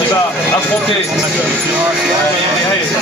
Il va affronter.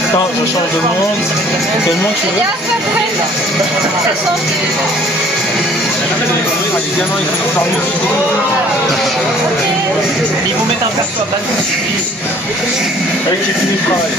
Attends, je change de monde. Quel tu veux. Ils vont mettre un perso à balle. Avec qui finit le travail.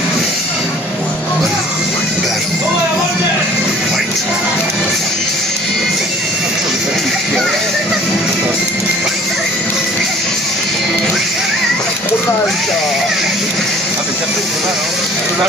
Ah, mais ça fait c'est mal,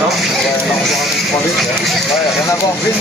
hein. rien à voir en plus.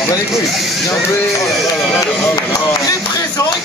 On va les couilles. Bien joué. Il est présent, il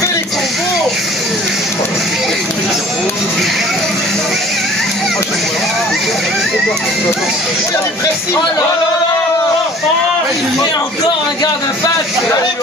Fais les combos. Regarde, il précise. Oh là là Oh, il met encore un garde à face Allez.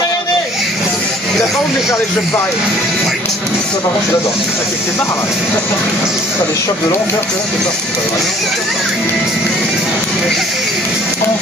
Il a pas envie de faire des jeux pareils. Ça, par contre, je l'adore. C'est marre là. Ça, les chocs de l'enfer, c'est ça. Oh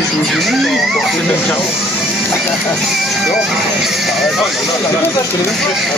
C'est même carreau.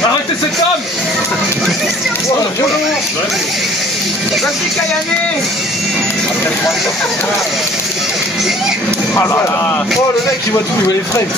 Arrêtez cette femme Vas-y, Kayane. Ah là là Oh, le mec, il voit tout, il voit les frames.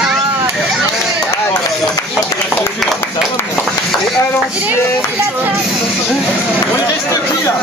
Ah, Et à l'ancienne. Il reste qui là?